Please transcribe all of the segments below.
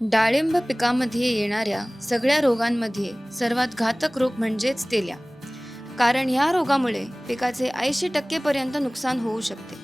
डाळिंब पिकामध्ये येणाऱ्या सगळ्या रोगांमध्ये सर्वात घातक रोग म्हणजेच तेल्या. कारण ह्या रोगामुळे पिकाचे ऐंशी टक्केपर्यंत नुकसान होऊ शकते.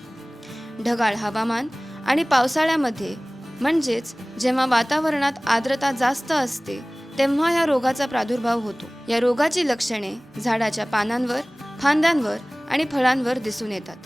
ढगाळ हवामान आणि पावसाळ्यामध्ये म्हणजेच जेव्हा वातावरणात आर्द्रता जास्त असते तेव्हा या रोगाचा प्रादुर्भाव होतो. या रोगाची लक्षणे झाडाच्या पानांवर फांद्यांवर आणि फळांवर दिसून येतात.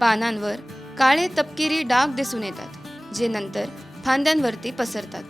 पानांवर काळे तपकिरी डाग दिसून येतात जे नंतर फांद्यांवरती पसरतात.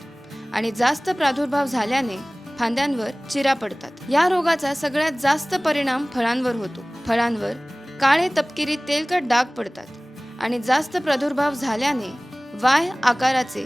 आणि जास्त प्रादुर्भाव झाल्याने फांद्यांवर चिरा पडतात. या रोगाचा सगळ्यात जास्त परिणाम फळांवर होतो. फळांवर काळे तपकिरी तेलकट डाग पडतात आणि जास्त प्रादुर्भाव झाल्याने वाय आकाराचे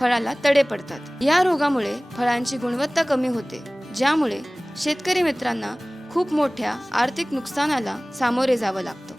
फळाला तडे पडतात. या रोगामुळे फळांची गुणवत्ता कमी होते ज्यामुळे शेतकरी मित्रांना खूप मोठ्या आर्थिक नुकसानाला सामोरे जावं लागतं.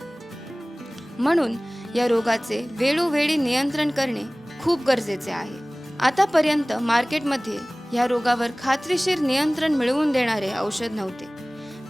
म्हणून या रोगाचे वेळोवेळी नियंत्रण करणे खूप गरजेचे आहे. आतापर्यंत मार्केटमध्ये ह्या रोगावर खात्रीशीर नियंत्रण मिळवून देणारे औषध नव्हते.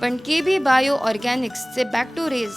पण के बी बायो ऑर्गॅनिक्सचे बॅक्टोरेज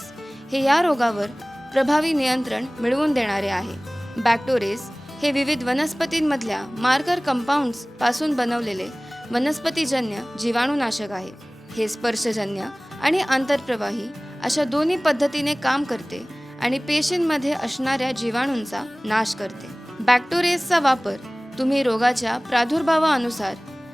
हे या रोगावर प्रभावी नियंत्रण मिळवून देणारे आहे. बॅक्टोरेज हे विविध वनस्पतींमधल्या मार्कर कंपाऊंड्सपासून बनवलेले वनस्पतीजन्य जीवाणूनाशक आहे. हे स्पर्शजन्य आणि आंतरप्रवाही अशा दोन्ही पद्धतीने काम करते आणि पेशींमध्ये असणाऱ्या जीवाणूंचा नाश करते. बॅक्टोरेजचा वापर तुम्ही रोगाच्या प्रादुर्भावानुसार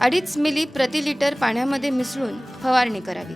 अडीच मिली प्रति लिटर पाण्यामध्ये मिसळून फवारणी करावी.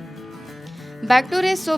बॅक्टोरेज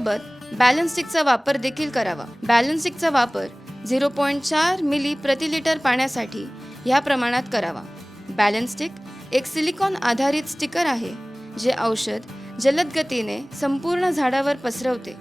बॅलन्सिकचा वापर देखील करावा. बॅलन्सिकचा वापर झिरो पॉईंट चार मिली प्रति लिटर पाण्यासाठी ह्या प्रमाणात करावा. बॅलन्स्टिक एक सिलिकॉन आधारित स्टिकर आहे जे औषध जलद गतीने संपूर्ण झाडावर पसरवते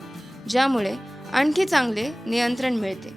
ज्यामुळे आणखी चांगले नियंत्रण मिळते.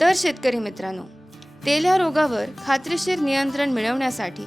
तर शेतकरी मित्रांनो तेल्या रोगावर खात्रीशीर नियंत्रण मिळवण्यासाठी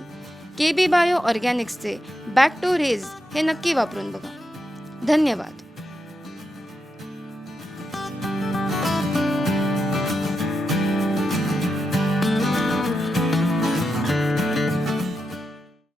के बी बायो ऑर्गॅनिक्सचे बॅक टू रेज हे नक्की वापरून बघा. धन्यवाद.